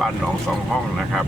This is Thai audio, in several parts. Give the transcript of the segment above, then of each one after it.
บ้านหนองสองห้องนะครับ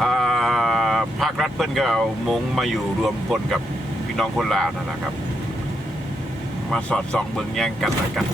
อ่าภาครัฐเพิ่นก็เอามงมาอยู่รวมพลกับพี่น้องคนลาวนั่นแหละครับ มาสอดส่องเบิ่งแย่งกันละกัน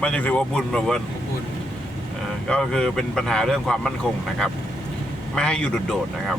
มันยังถือว่าบุญมาเวินขอบคุณเอ่อก็คือเป็นปัญหาเรื่องความมั่นคงนะครับ ไม่ให้อยู่โดดๆนะครับ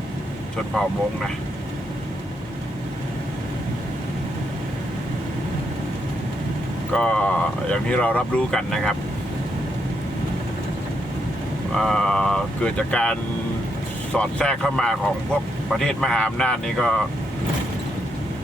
ชนเผ่ามงนะก็อย่างที่เรารับรู้กันนะครับ เอ่อเกิดจากการสอดแทรกเข้ามาของพวกประเทศมหาอำนาจนี่ก็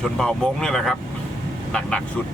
ชนเผ่ามงนี่แหละครับ หนักๆสุด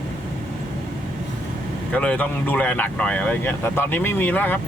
ก็เลยต้องดูแลหนักหน่อยอะไรเงี้ย แต่ตอนนี้ไม่มีแล้วครับ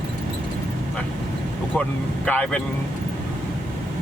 นะทุกคนกลายเป็น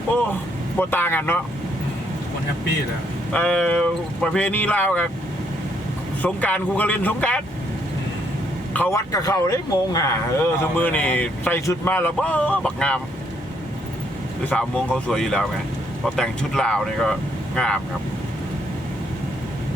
โอ้โบตางกันเนาะอืมทุกคนแฮปปี้แล้วเออประเพณีลาวกับสงกรารกูก็เล่นสงกรารอืม เขาวัดกับเขาได้มงอะเออสมือนี่ใส่ชุดมาแล้วบ้บักงามคือสาวมงเขาสวยอยู่แล้วไงพอแต่งชุดลาวนี่ก็งามครับ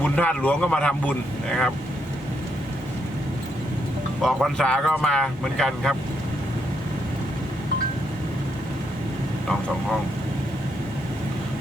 บุญท่านหลวงก็มาทำบุญนะครับออกพรรษาก็มาเหมือนกันครับน้องสองห้อง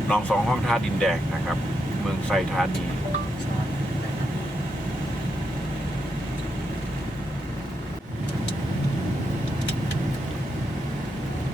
น้องสองห้องท่าดินแดงนะครับ เมืองไซธานี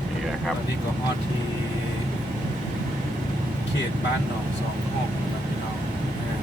นี่นะค ต รับ อนนี้ก็ฮอดที่เขตบ้านหนองสองห้องแล้วพี่น้องอ่า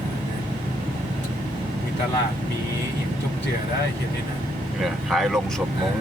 มี ตลาดมีอย่างจบเจือได้เห็นนี่นะเนี่ยขายลงศพมง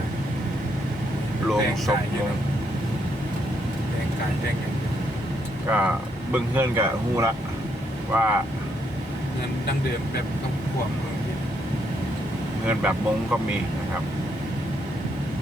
ลงศพมงแดงกายแดงอย่างเดียวก็เบิ่งเงินกับฮู้ละว่าเงินดั้งเดิมแบบต้องขวบเมืองเดียวเงินแบบมงก็มีนะครับ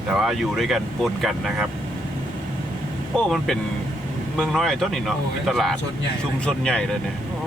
แต่ว่าอยู่ด้วยกันปนกันนะครับ โอ้มันเป็นเมืองน้อยต้นนี่เนาะโอ้มีตลาดชุมชนใหญ่ชุมชนใหญ่เลยเนี่ยโอ้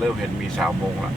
เริ่มเห็นมีสาวมงละ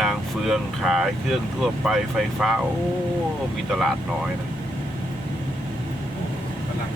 นางเฟืองขายเครื่องทั่วไปไฟฟ้า โอ้มีตลาดน้อยนะกำลัง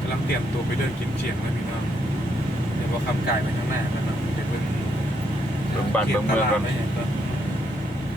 กำลังเตรียมตัวไปเดินกินเชียงแล้วพี่น้องเดี๋ยวพอคำกายไปข้างหน้าแล้วเนเดี๋ยวเพิ่งเบิ่งบ้านเบิ่งเมืองก่อน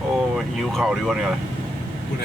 โอ้หิวเข่าดีกว่าเนี่ยเลย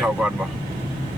เข้าก่อนปะ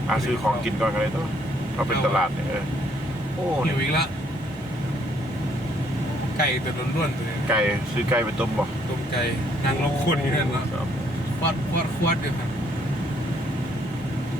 อาซื้อของกินก่อนกันเลยตัวเขาเป็นตลาดเนี่ยเออโอ้หินี่วอีกละไก่ตัวล้วนๆตัวนี้ไก่ซื้อไก่ไปต้มบ่ต้มไก่นางลงคุณนี่นั่นเนาะครับควดควดควดเดียวครับ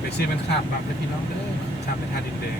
ไปซื้อเป็นขาดบักให้พี่น้องเด้อชามเป็นทาดินแดง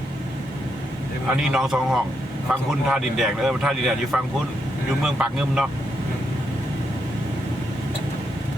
เดี๋ยวอันนี้น้องสองห้อง ฟังพุ่นท่าดินแดงเออท่าดินแดงอยู่ฟังพุ่นอยู่เมืองปากเงิมเนาะอืม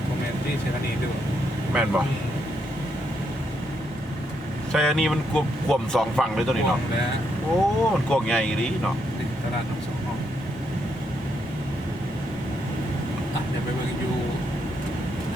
คอมเมนต์ที่เชฟานีด้วยแม่นบ่ใช่อันนี้มันกวมกวมสองฝั่งเลยตัวนี้เนาะและโอ้ มันกวงใหญ่ดีเนาะติดตลาดหนองสองห้องอะเดี๋ยวไปเบิ่งอยู่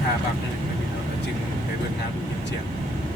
ทาบักนี่ไม่มีเราจะจึงไปเบิ่งงานบุญยินเจียง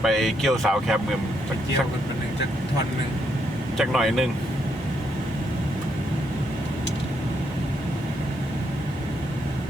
ไปเกี่ยวสาวแคมเมืองไปสักเกี่ยวกันเป็นหนึ่งจากท่อนหนึ่งจักหน่อยหนึง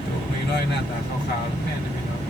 ตัวน้อยๆหน้าตาขาวๆแม่นี่พี่น้อง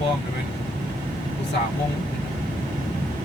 ป้อมๆจะเป็นผู้สาวมง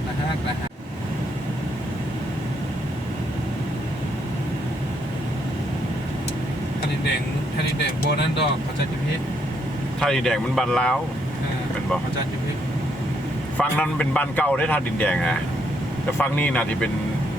นะฮะนะฮะท่าดินแดงท่าดินแดงโบนันดอกเขาจะจิพิษ ท่าดินแดงมันบันล้าวเป็นบ่เขาจะจิพิษฟังนั้นเป็นบ้านเก่าได้ท่าดินแดงอะแต่ฟังนี่นะที่เป็น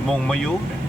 มงมายุเนี่ย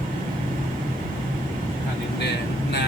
ท่าดินแดงนา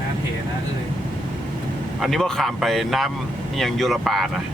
นาเถนะเอ้ยอันนี้ว่าขามไปน้ำอหย่างยุรปาดนะ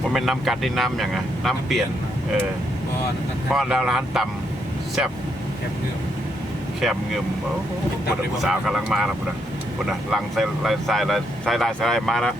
ว่าเป็นน้ำกัดที่น้ำอย่างไงน้ำเปลี่ยน เออบอนั่นพอแล้วร้านตำแซ่บแคบเนื้อแคมเงิมโอ้โหปุถะผู้สาวกำลังมาแล้วปุถะปุถะลังใส่ลายสายลายสายลายสายลายมาแล้ว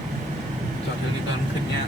จอดเดี๋ยวนี้ตอนขึ้นยาก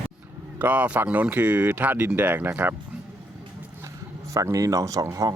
ก็ฝั่งโน้นคือท่าดินแดงนะครับ ฝั่งนี้หนองสองห้อง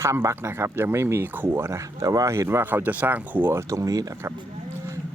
ข้ามบักนะครับ ยังไม่มีขัวนะ แต่ว่าเห็นว่าเขาจะสร้างขัวตรงนี้นะครับ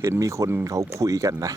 เห็นมีคนเขาคุยกันนะ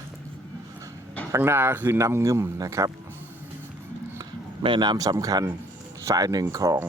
ข้างหน้าก็คือน้ำงึมนะครับ แม่น้ำสำคัญสายหนึ่งของ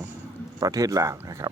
ประเทศลาวนะครับ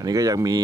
อันนี้ก็ยังมี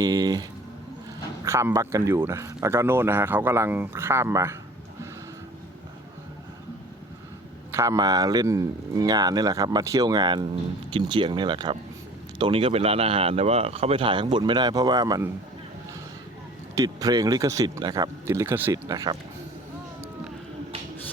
ข้ามบักกันอยู่นะแล้วก็โน่นนะฮะเขากำลังข้ามมา ข้ามมาเล่นงานนี่แหละครับ มาเที่ยวงานกินเจียงนี่แหละครับ ตรงนี้ก็เป็นร้านอาหารแต่ว่าเขาไปถ่ายข้างบนไม่ได้ เพราะว่ามันติดเพลงลิขสิทธิ์นะครับ ติดลิขสิทธิ์นะครับ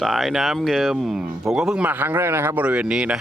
สายน้ำเงิม ผมก็เพิ่งมาครั้งแรกนะครับ บริเวณนี้นะ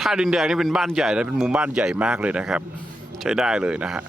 ท่าดินแดงนี่เป็นบ้านใหญ่นะเป็นหมู่บ้านใหญ่มากเลยนะครับ ช้ได้เลยนะฮะ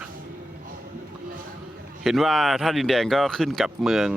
เห็นว่าท่าดินแดงก็ขึ้นกับเมือง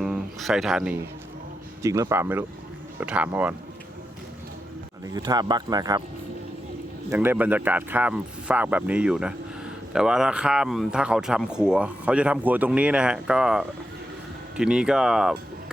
ไซธานี จริงหรือเปล่าไม่รู้จะถามก่อนอันนี้คือท่าบักนะครับ ยังได้บรรยากาศข้ามฟากแบบนี้อยู่นะ แต่ว่าถ้าข้ามถ้าเขาทำขัว เขาจะทำขัวตรงนี้นะฮะก็ทีนี้ก็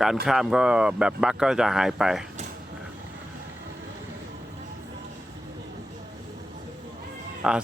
การข้ามก็แบบบักก็จะหายไป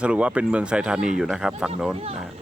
สรุปว่าเป็นเมืองไซธานีอยู่นะครับ ฝั่งโน้นนะฮะ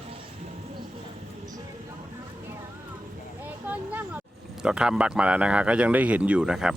ก็ข้ามบักมาแล้วนะครับก็ยังได้เห็นอยู่นะครับ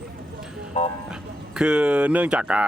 คือเนื่องจากา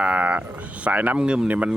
สายน้ำเงิมเนี่ยมัน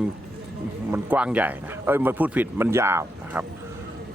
มันกว้างใหญ่นะเอ้ยมันพูดผิดมันยาวนะครับ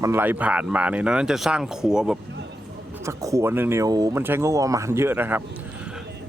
มันไหลผ่านมาเนี่ยนั้นจะสร้างขัวแบบสักขัวหนึ่งเนี่ยโอ้มันใช้งบประมาณเยอะนะครับ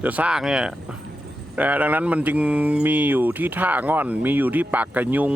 จะสร้างเนี่ย ดังนั้นมันจึงมีอยู่ที่ท่าง่อน มีอยู่ที่ปากกระยุง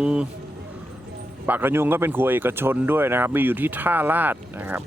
ปากกระยุงก็เป็นขัวเอกชนด้วยนะครับ มีอยู่ที่ท่าลาดนะครับ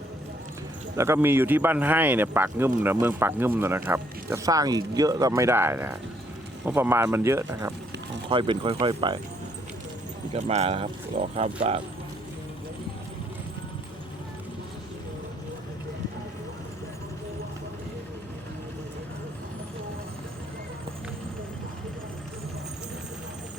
แล้วก็มีอยู่ที่บ้านให้เนี่ยปากงึมนะเมืองปากงึมนะนะครับ จะสร้างอีกเยอะก็ไม่ได้นะเพราะประมาณมันเยอะนะครับต้องค่อยเป็นค่อย ๆ ไปนี่ก็มานะครับรอข้ามฟาก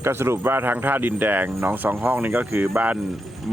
ก็สรุปว่าทางท่าดินแดงหนองสองห้องนี่ก็คือบ้าน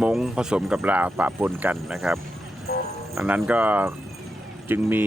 มงผสมกับลาวปะปนกันนะครับ อันนั้นก็จึงมี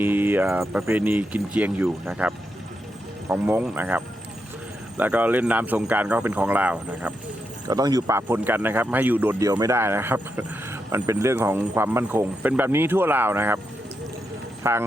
ประเพณีกินเจียงอยู่นะครับ ของมงนะครับ แล้วก็เล่นน้ำสงการก็เป็นของลาวนะครับ ก็ต้องอยู่ป่าปนกันนะครับ ให้อยู่โดดเดี่ยวไม่ได้นะครับ มันเป็นเรื่องของความมั่นคง เป็นแบบนี้ทั่วลาวนะครับ ทาง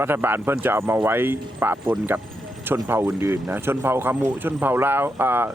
รัฐบาลเพิ่นจะเอามาไว้ป่าปนกับชนเผ่าอื่นๆนะชนเผ่าคามุชนเผ่าลาวอ่า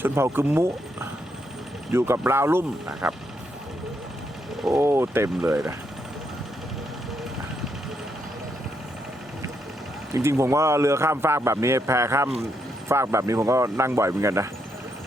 ชนเผ่ากึมมุ อยู่กับลาวลุ่มนะครับ โอ้ เต็มเลยนะ จริงๆ ผมก็เรือข้ามฟากแบบนี้ แพข้ามฟากแบบนี้ผมก็นั่งบ่อยเหมือนกันนะ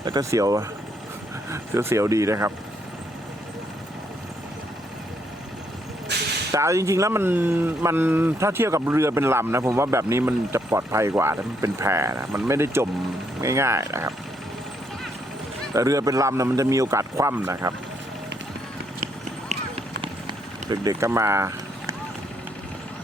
แล้วก็เสียว เสียวๆดีนะครับแต่จริงๆ แล้วมันมันถ้าเทียบกับเรือเป็นลำนะ ผมว่าแบบนี้มันจะปลอดภัยกว่านะมันเป็นแพนะมันไม่ได้จมง่าย ๆ นะครับ แต่เรือเป็นลำนะมันจะมีโอกาสคว่ำนะครับ เด็กๆก็มา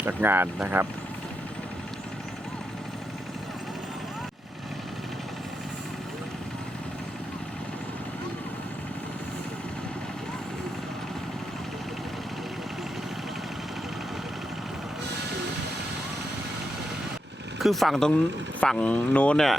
จากงานนะครับ คือฝั่งตรงฝั่งโน้นเนี่ย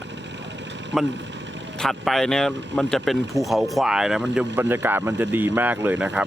มัน ถัดไปเนี่ยมันจะเป็นภูเขาควายนะมันจะบรรยากาศมันจะดีมากเลยนะครับ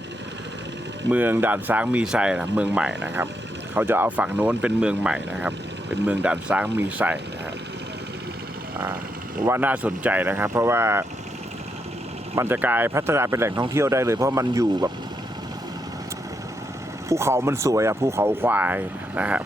เมืองด่านซ้างมีไซนะเมืองใหม่นะครับ เขาจะเอาฝั่งโน้นเป็นเมืองใหม่นะครับ เป็นเมืองด่านซ้างมีไซนะครับว่าน่าสนใจนะครับ เพราะว่ามันจะกลายพัฒนาเป็นแหล่งท่องเที่ยวได้เลย เพราะมันอยู่แบบภูเขามันสวยอะภูเขาควายนะครับ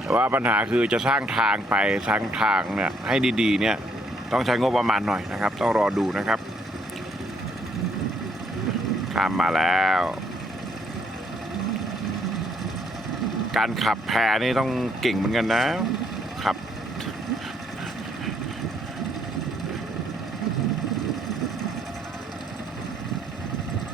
แต่ว่าปัญหาคือจะสร้างทางไปสร้างทางเนี่ยให้ดี ๆ เนี่ย ต้องใช้งบประมาณหน่อยนะครับ ต้องรอดูนะครับ ข้ามมาแล้ว การขับแพนี่ต้องเก่งเหมือนกันนะ ขับ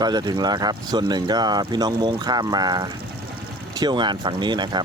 ก็จะถึงแล้วครับ ส่วนหนึ่งก็พี่น้องมงข้ามมาเที่ยวงานฝั่งนี้นะครับ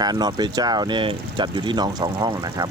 การนอนเปเจ้าเนี่ยจัดอยู่ที่หนองสองห้องนะครับ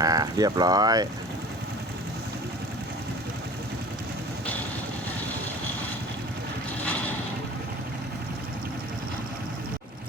อ่าเรียบร้อย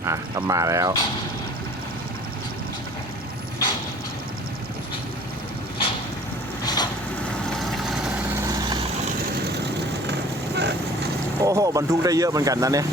อะก็มาแล้วโอ้โหบรรทุกได้เยอะเหมือนกันนะเนี่ย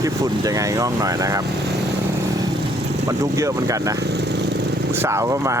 ที่ฝุ่นจะไงง่องหน่อยนะครับบรรทุกเยอะเหมือนกันนะผู้สาวก็มา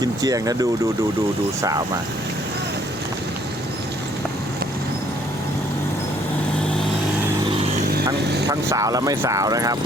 กินเจียงนะดูดูดูดูดูสาวมาทั้งทั้งสาวและไม่สาวนะครับ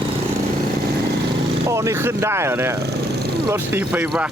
โอ้นี่ขึ้นได้เหรอเนี่ยรถตีไฟฟ้า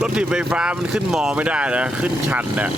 รถตีไฟฟ้ามันขึ้นมอไม่ได้นะ ขึ้นชันเนี่ย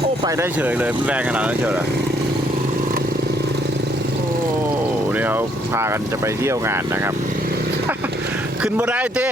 โอ้ ไปได้เฉยเลย มันแรงขนาดนั้นเฉยเหรอโอ้เนี่ยเขา พากันจะไปเที่ยวงานนะครับ ขึ้นบ่ได้เต้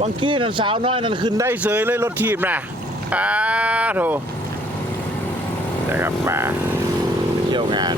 วังกี้นั่นสาวน้อยนั่นขึ้นได้เสยเลยรถทีบนะอ้าโถนะครับมาเที่ยวงาน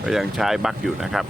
ก็ยังใช้บักอยู่นะครับ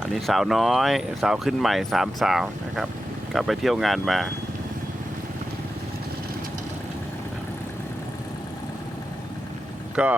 อันนี้สาวน้อย สาวขึ้นใหม่สามสาวนะครับ กลับไปเที่ยวงานมาก็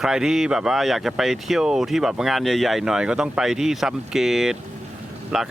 ใครที่แบบว่าอยากจะไปเที่ยวที่แบบงานใหญ่ ๆ หน่อย ก็ต้องไปที่ซัมเกต หลัก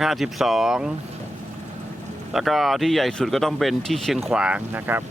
52 แล้วก็ที่ใหญ่สุดก็ต้องเป็นที่เชียงขวางนะครับ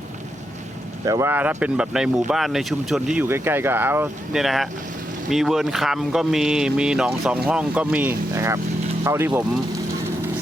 แต่ว่าถ้าเป็นแบบในหมู่บ้านในชุมชนที่อยู่ใกล้ ๆ ก็เอาเนี่ยนะฮะมีเวิร์นคำก็มีมีหนองสองห้องก็มีนะครับ เท่าที่ผม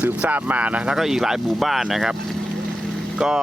สืบทราบมานะแล้วก็อีกหลายหมู่บ้านนะครับ ก็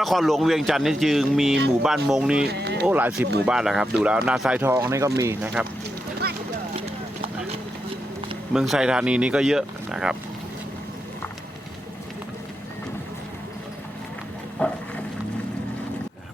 นครหลวงเวียงจันทร์นี่จึงมีหมู่บ้านมงนี่โอ้หลายสิบหมู่บ้านแล้วครับ ดูแล้วนาทรายทองนี่ก็มีนะครับ เมืองไซธานีนี่ก็เยอะนะครับ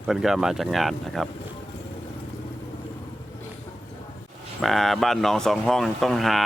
เพื่อนก็มาจากงานนะครับ มาบ้านหนองสองห้องต้องหา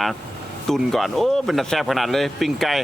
ตุนก่อน โอ้ เป็นนัดแซ่บขนาดเลย ปิ้งไก่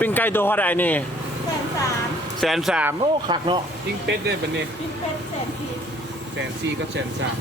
ปิ้งไก่ตัวเท่าใดนี่แสนสามแสนสามโอ้คักเนาะ ยิงเป็ดด้วยบันนี้กินเป็นแสนสี่แสนสี่กับแสนสาม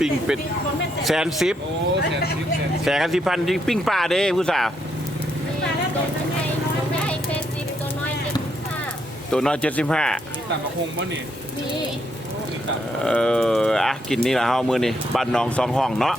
ปิ้งเป็ดคนเป็นแสแสนนสิบโอ้แสนสิบแสนแสนกันสิบพันที่ปิ้งปลาเด้ผู้สาวปลาแล้วเป็นยังไงน้อยไม่ให้เป็นสิบตัวน้อยเจ็ดห้าตัวน้อยเจ็ดสิบห้าต่างกับคงบ่นี่มีต่างเอออะกินนี่ละเฮามือนี่บ้านหนองสองห้องเนาะ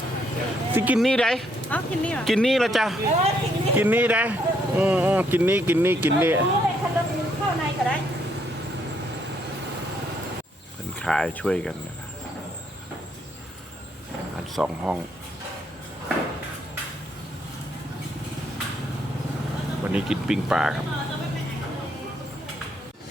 สิกินนี่ได้ เอ้ากินนี่เหรอกินนี่ละจ้ะเออกินนี่กินนี่ได้อืมอืมกินนี่กินนี่กินนี่รู้เลยคันเราเข้าในก็ได้เป็นขายช่วยกันนะอันสองห้อง วันนี้กินปิ้งปลาครับ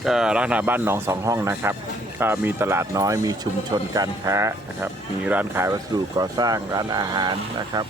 ก็ลักษณะบ้านหนองสองห้องนะครับ ก็มีตลาดน้อยมีชุมชนการค้านะครับ มีร้านขายวัสดุก่อสร้างร้านอาหารนะครับ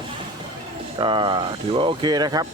ก็ถือว่าโอเคนะครับ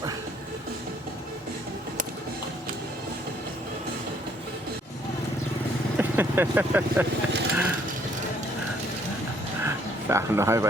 สาวน้อยไป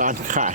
ร้านขาย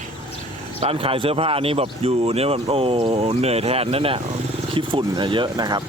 ร้านขายเสื้อผ้านี่แบบอยู่เนี่ยแบบโอ้เหนื่อยแทนนั่นเนี่ยขี้ฝุ่นอะเยอะนะครับ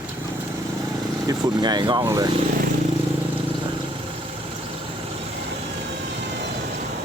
ขี้ฝุ่นไงง่องเลย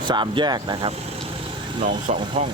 สามแยกนะครับหนองสองห้อง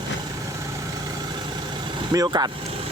มีโอกาส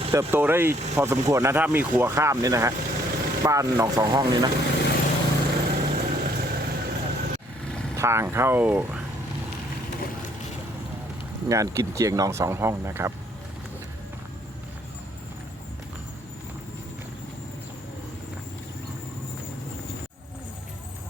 เติบโตได้พอสมควรนะ ถ้ามีครัวข้ามนี่นะฮะบ้านหนองสองห้องนี่นะ ทางเข้า งานกินเจียงหนองสองห้องนะครับ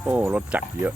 โอ้ รถจักรเยอะ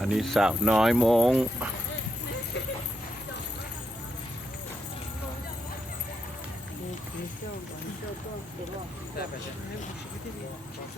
อันนี้สาวน้อยมง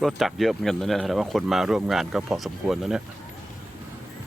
รถจักรเยอะเหมือนกันนะเนี่ยแสดงว่าคนมาร่วมงานก็พอสมควรแล้วเนี่ย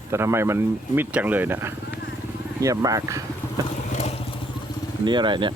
แต่ทำไมมันมิดจังเลยเนี่ยเงียบมากนี่อะไรเนี่ย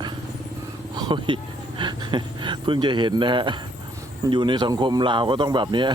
โอ้ยเพิ่งจะเห็นนะฮะ อยู่ในสังคมลาวก็ต้องแบบนี้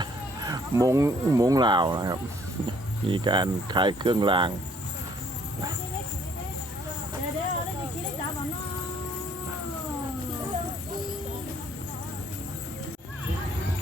มงมงลาวนะครับ มีการขายเครื่องราง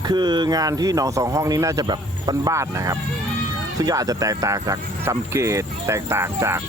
คืองานที่หนองสองห้องนี้น่าจะแบบบ้านๆนะครับ ซึ่งก็อาจจะแตกต่างจากซัมเกตแตกต่างจาก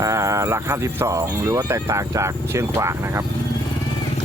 อ่าหลัก52 หรือว่าแตกต่างจากเชียงขวางนะครับ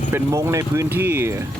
เป็นมงในพื้นที่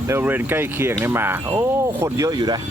ในบริเวณใกล้เคียงเนี่ยมา โอ้ คนเยอะอยู่นะ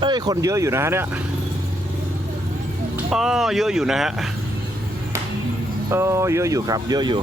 เอ้ย คนเยอะอยู่นะฮะเนี่ย อ๋อเยอะอยู่นะฮะโอ้เยอะอยู่ครับ เยอะอยู่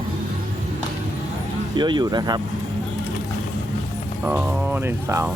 เยอะอยู่นะครับอ๋อนี่สาว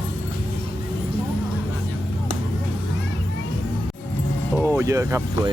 โอ้เยอะครับสวย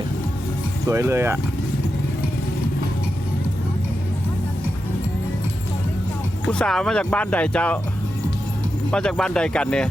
สวยเลยอะ่ะผู้สาวมาจากบ้านใดเจ้า มาจากบ้านใดกันเนี่ย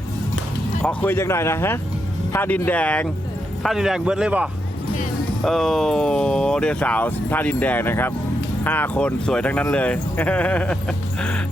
ขอคุยจังหน่อยนะฮะท่าดินแดงท่าดินแดงเบิร์ดเลยบ่ โอ้เดียสาวท่าดินแดงนะครับห้าคนสวยทั้งนั้นเลย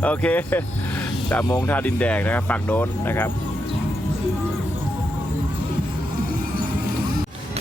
โอเคสามโมงท่าดินแดงนะครับปากโดนนะครับ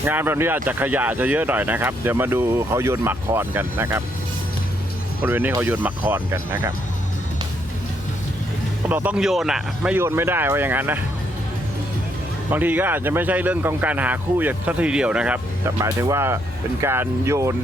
งานแบบนี้อาจจะขยะจะเยอะหน่อยนะครับ เดี๋ยวมาดูเขาโยนหมักคอนกันนะครับบริเวณนี้เขาโยนหมักคอนกันนะครับเขาบอกต้องโยนอะ ไม่โยนไม่ได้ว่าอย่างนั้นนะ บางทีก็อาจจะไม่ใช่เรื่องของการหาคู่อย่างทัทีเดียวนะครับแต่หมายถึงว่าเป็นการโยน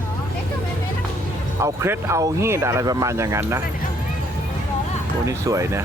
เอาเคล็ดเอาฮีดอะไรประมาณอย่างนั้นนะโอ้นี่สวยนะ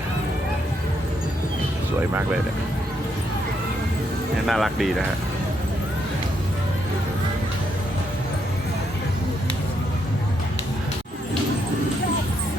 สวยมากเลยเนี่ยนี่ยน่ารักดีนะฮะ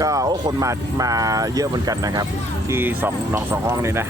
ก็โอ้คนมามาเยอะเหมือนกันนะครับ ที่สองหนองสองห้องนี่นะ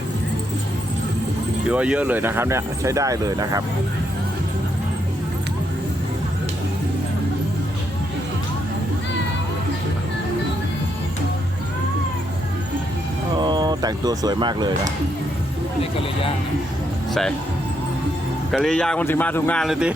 ถือว่าเยอะเลยนะครับเนี่ยใช้ได้เลยนะครับโอ้แต่งตัวสวยมากเลยนะนี่ก็เลยยากนะใส่กะเลยยางมันสิมาทุกงานเลยติ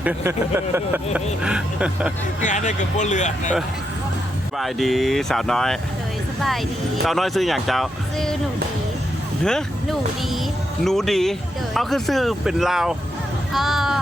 งานได้กับบนเรือนะสบายดีสาวน้อย เลยสบายดี สาวน้อยซื้ออย่างเจ้า ซื้อหนูดี เฮ้ยหนูดี หนูดี เด้อเอาคือซื้อเป็นลาวเอ่อ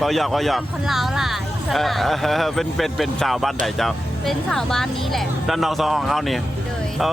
ก็หยอกก็หยอกคนลาวหลายสเออลายเออเป็นเป็นเป็นชาวบ้านไหนเจ้าเป็นสาวบ้านนี้แหละด้านนอกซองของเขานี่เลยโอ้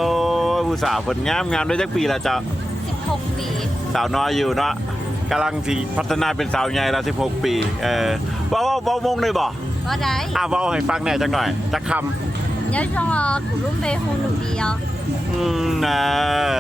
ยผู้สาวคนงามงามได้จักปีละเจ้า 16ปีสาวน้อยอยู่เนาะกำลังที่พัฒนาเป็นสาวใหญ่ละ16 ปี เออเว้าเว้าเว้ามงเลยบ่ก็ได้อะเว้าให้ฟังแหน่จังหน่อยจักค nhớ trong uh, của luôn về hôn nụ đi uh, ำอืมเออ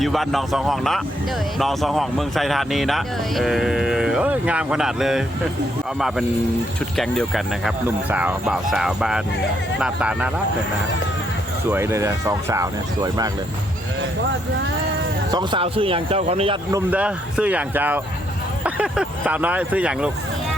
อยู่บ้านหนองสองห้องเนาะ đợi หนองสองห้องเมืองไซธานีนะเลยเออเอ้ยงามขนาดเลย เอามาเป็นชุดแก๊งเดียวกันนะครับหนุ่มสาวบ่าวสาวบ้านหน้าตาน่ารักเลยนะฮะสวยเลยนะสองสาวเนี่ยสวยมากเลยสองสาวซื้ออย่างเจ้าขออนุญาตหนุ่มเด้อซื้ออย่างเจ้า สาวน้อยซื้ออย่างลูก chia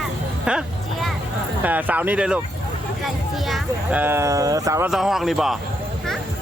ฮะ chia เอ่อสาวนี่ได้ลูก là chia เอ่อสาวบ้านสองห้องนี่บ่ hả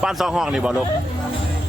บ้านสองห้องนี่บ่ลูก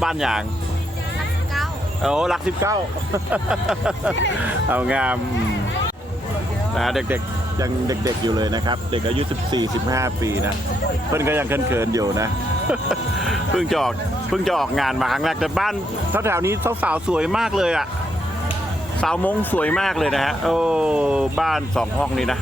บ้านอย่าง cao โอ้หลักสิบเก้าเอางามนะฮะเด็กๆยังเด็ก ๆอยู่เลยนะครับ เด็กอายุ 14 15 ปีนะ เพื่อนก็ยังเขินๆอยู่นะ เพิ่งจะออกเพิ่งจะออกงานมาครั้งแรกแต่บ้านแถวๆนี้สาวๆสวยมากเลยอะสาวมงสวยมากเลยนะฮะโอ้บ้านสองห้องนี้นะ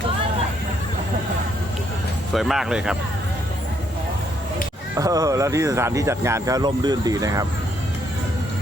สวยมากเลยครับเออแล้วที่สถานที่จัดงานก็ร่มรื่นดีนะครับ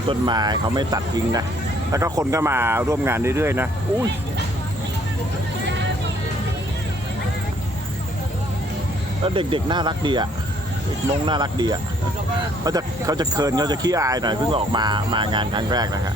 ต้นไม้เขาไม่ตัดทิ้งนะ แล้วก็คนก็มาร่วมงานเรื่อยๆนะ อุ้ยแล้วเด็กๆน่ารักดีอะเด็กมงน่ารักดีอะเขาจะเขาจะเคินเขาจะขี้อายหน่อยเพิ่งออกมามางานครั้งแรกนะครับ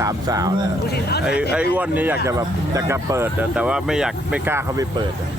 สามสาวเนี่ยไอ้ไอ้อ้วนนี่อยากจะแบบอยากจะเปิดอะแต่ว่าไม่อยากไม่กล้าเข้าไปเปิดอะ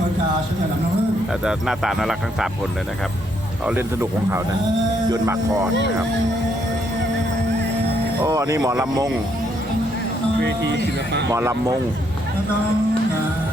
แต่แต่หน้าตาน่ารักทั้งสามคนเลยนะครับเขาเล่นสนุกของเขานะโยนหมากคอนนะครับ โอ้อันนี่หมอลำมง เวทีศิลปะหมอลำมง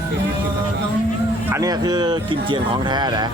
เวทีศิลปะอันนี้คือกิมเจียงของแท้นะ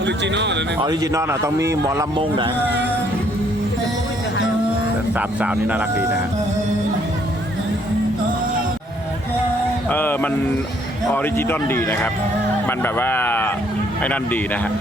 ออริจินอลเลยเนี่ยออริจินอลนะต้องมีหมอลำมงนะแต่สามสาวนี่น่ารักดีนะฮะเออมันออริจินอลดีนะครับ มันแบบว่าไอ้นั่นดีนะฮะ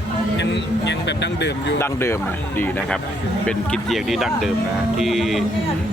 ยังยังแบบดั้งเดิมอยู่ ดั้งเดิมอะดีนะครับ เป็นกินเจียงที่ดั้งเดิมนะที่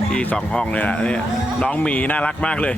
ที่สองห้องเนี่ยนะเนี่ยน้องหมีน่ารักมากเลย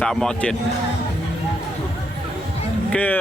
สาวมเจ็ดคือ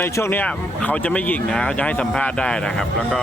ในช่วงเนี้ยเขาจะไม่หยิงนะเขาจะให้สัมภาษณ์ได้นะครับ แล้วก็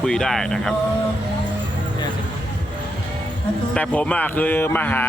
คุยได้นะครับ แต่ผมอะคือมาหา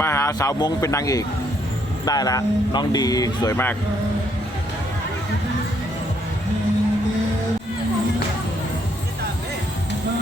มาหาสาวมงเป็นนางเอกได้ละน้องดีสวยมาก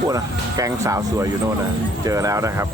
พูดนะแกงสาวสวยอยู่โน่นนะเจอแล้วนะครับ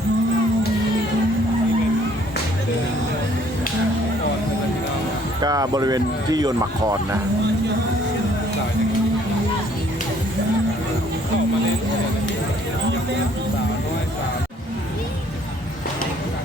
ก็บริเวณที่โยนหมักคอนนะ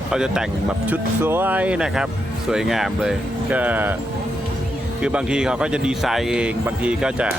เขาจะแต่งแบบชุดสวยนะครับ สวยงามเลย ก็คือบางทีเขาก็จะดีไซน์เอง บางทีก็จะ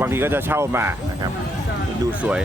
บางทีก็จะเช่ามานะครับ ดูสวย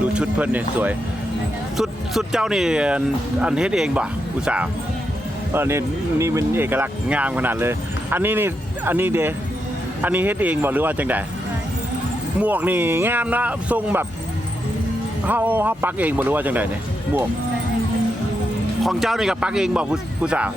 ดูชุดเพื่อนเนี่ยสวย สุดสุดเจ้านี่อันเฮ็ดเองบ่อุตสาห์เออนี่นี่เป็นเอกลักษณ์งามขนาดเลย อันนี้นี่อันนี้เดอันนี้เฮ็ดเองบ่หรือว่าจังไดหมวกนี่งามนะทรงแบบเฮาเฮาปักเองบ่หรือว่าจังไดเนี่ยหมวก ของเจ้านี่ก็ปักเองบ่ผู้สาว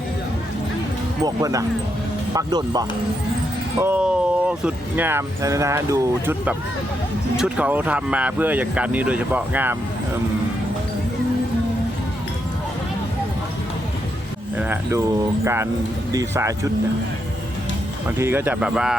หมวกเพิ่นน่ะ ปักดนบ่ โอ้สุดงามนะนะฮะดูชุดแบบชุดเขาทำมาเพื่ออย่างการนี้โดยเฉพาะงามนะฮะดูการดีไซน์ชุดนี่ยบางทีก็จะแบบว่า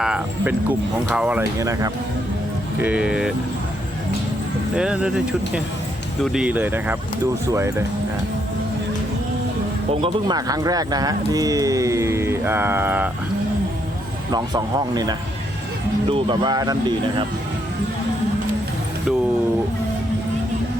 เป็นกลุ่มของเขาอะไรอย่างเงี้ยนะครับคือเนี่ยชุดเนี่ยดูดีเลยนะครับ ดูสวยเลยนะผมก็เพิ่งมาครั้งแรกนะฮะที่อ่า หนองสองห้องนี่นะ ดูแบบว่านั่นดีนะครับ ดู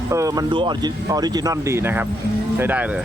เออ มันดูออริจินอลดีนะครับ ใช้ได้เลย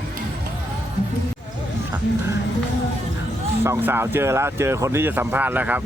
สองสาวเจอแล้ว เจอคนที่จะสัมภาษณ์แล้วครับ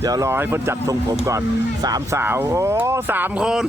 เดี๋ยวรอให้เพิ่นจัดทรงผมก่อนสามสาว โอ้สามคน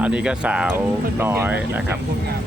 อันนี้ก็สาวน้อยนะครับคนงาม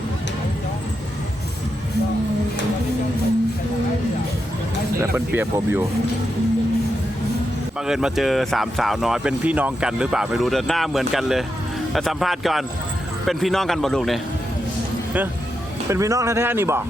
แต่เพิ่นเปียบผมอยู่ บังเอิญมาเจอสามสาวน้อยเป็นพี่น้องกันหรือเปล่าไม่รู้แต่หน้าเหมือนกันเลยแล้วสัมภาษณ์ก่อนเป็นพี่น้องกันบ่ลูกเนี่ยเอ้อเป็นพี่น้องแท้ๆนี่บอก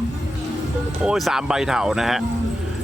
โอ้ยสามใบเถานะฮะ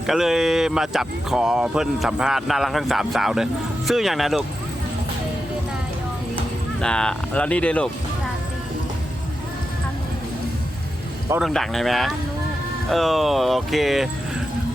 ก็เลยมาจับขอเพิ่นสัมภาษณ์น่ารักทั้งสามสาวเลยซื่ออย่างนะลูกคือนายองอ่าแล้วนี่ได้ลูกราตรีอันนุเป้าดังๆหน่อยไหมอันนุ เออโอเค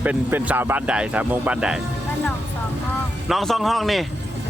เป็นเป็นสาวบ้านใดสาวมงบ้านใดบ้าน หนองสองห้องน้องซ่องห้องนี่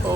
โอ้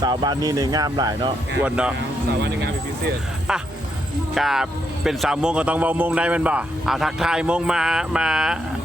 สาวบ้านนี่ในงามหลายเนาะอ้วนเนาะสาววันในงามเป็นพิเศษอะกาเป็นสาวมงก็ต้องเบามงได้แมันบ่เอาทักทายมงมามา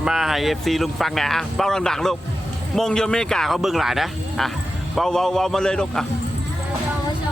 มาให้เอฟซีลุงฟังหน่อยอะเบาดังๆลูกมงอยอเมริกาเขาเบิ่งหลายนะอะเบาเบาเบามาเลยลูกอะอบะเ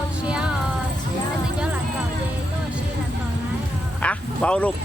ย่บาลูก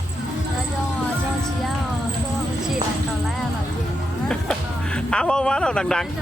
อ้าวว่าเราดังๆ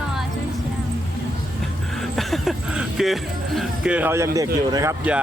คือคือเขายังเด็กอยู่นะครับ อย่า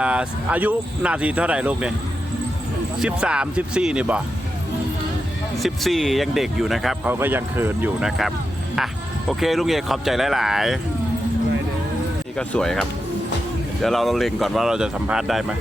อายุนาทีเท่าไหร่ลูกเนี่ยสิบสามสิบสี่นี่บอกสิบสี่ยังเด็กอยู่นะครับ เขาก็ยังเขินอยู่นะครับอะโอเคลุงเอกขอบใจหลายๆนี่ก็สวยครับ เดี๋ยวเราเราเล็งก่อนว่าเราจะสัมภาษณ์ได้ไหม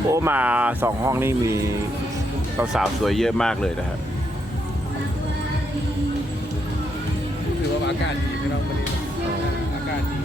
โอ้มาสองห้องนี่มีสาวสวยเยอะมากเลยนะครับ อากาศดีไม่ต้องมาดีอากาศดี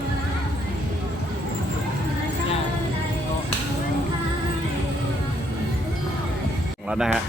แล้วนะฮะ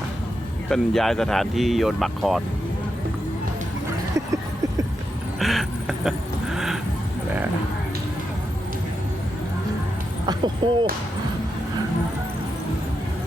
เป็นย้ายสถานที่โยนหมักคอนนะโอ้โห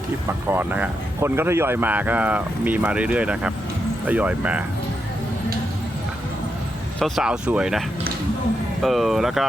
ที่หมักคอนนะฮะคนก็ทยอยมาก็มีมาเรื่อยๆนะครับ ทยอยมา สาวๆสวยนะ เออ แล้วก็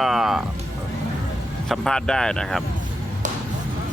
สัมภาษณ์ได้นะครับ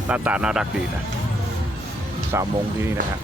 หน้าตาน่ารักดีนะสามโมงที่นี่นะฮะ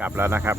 กลับแล้วนะครับ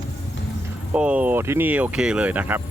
โอ้ที่นี่โอเคเลยนะครับ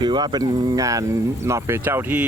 ถือว่าเป็นงานนอเปเจ้าที่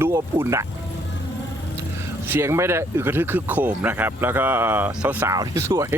ดูอบอุ่นอะ เสียงไม่ได้อึกระทึกคึกโคมนะครับ แล้วก็สาวๆที่สวย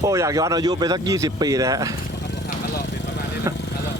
โอ้อยากย้อนอายุไปสัก 20 ปีนะฮะอเป็นประมาณนี้นะมาหล่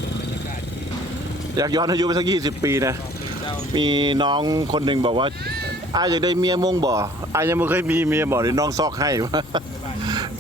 อยากย้อนอายุไปสัก 20 ปีนะ มีน้องคนหนึ่งบอกว่าอาอยากได้เมียมงบ่ออายังไม่เคยมีเมียบ่เลยน้องซอกให้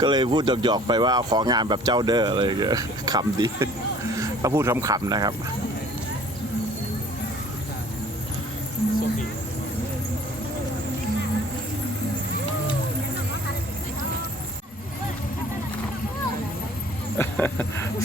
ก็เลยพูดหยอกๆไปว่าเอาของานแบบเจ้าเด้ออะไรอย่างเงี้ยขำดีก็พูดขำๆนะครับ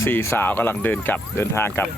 สี่สาวกำลังเดินกลับเดินทางกลับ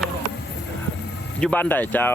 อยู่บ้านใดเจ้า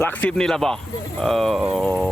หลักสิบนี่ละบอกเอ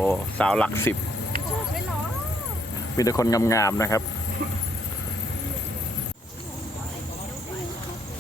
อสาวหลักสิบมีแต่คนงามๆนะครับ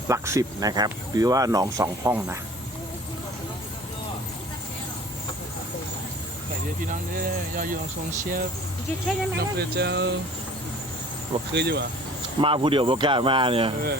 หลักสิบนะครับหรือว่าหนองสองห้องนะพี่น้องเด้อยอยู่ตรงทรงเชียบน้องพระเจ้า บอกเคยอยู่อะมาผู้เดียวบ่กล้ามาเนี่ยเออ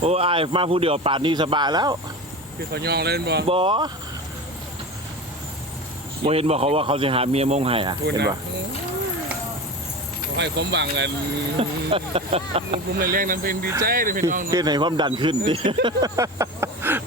โอ้อายมาผู้เดียวป่านนี้สบายแล้วพี่เขายองเล่นบ่บ่บ่เห็นบ่เขาว่าเขาสิหาเมียมงให้อะคุณเห็นบ่ นะขอให้ความหวังกันรุมในเรื่องนั้นเป็นดีใจเลยพี่น้องเต้นเนาะให้ความดันขึ้นดิ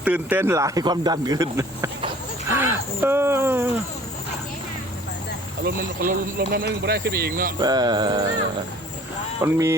ตื่นเต้นหลายความดันขึ้นเอออารมณ์มันอารมณ์ลมนั้นนึงไม่ได้ขึ้นไปเองเนาะเออ มันมี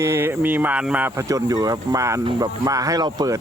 มีมารมาผจญอยู่ครับมารแบบมาให้เราเปิด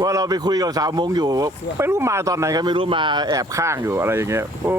ว่าเราไปคุยกับสาวมงอยู่ไม่รู้มาตอนไหนก็ไม่รู้มาแอบข้างอยู่อะไรอย่างเงี้ย โอ้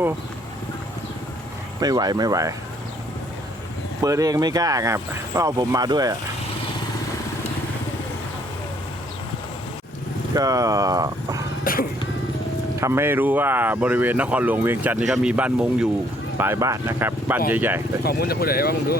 ไม่ไหวไม่ไหว เปิดเองไม่กล้าครับต้องเอาผมมาด้วยก็ทำให้รู้ว่าบริเวณนครหลวงเวียงจันทร์นี่ก็มีบ้านมงอยู่หลายบ้านนะครับ บ้านใหญ่ข้อมูลจะพูดอะไรว่ามึงดู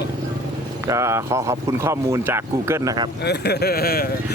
ก็ขอขอบคุณข้อมูลจาก Google นะครับ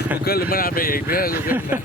กูเกิลหรือมันเอาไปเองเนี่ยกูเกิลนะ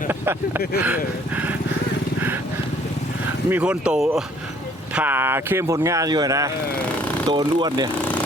มีคนโตถ่าเข้มผลงานอยู่นะเออโตนอ้วนเนี่ยเ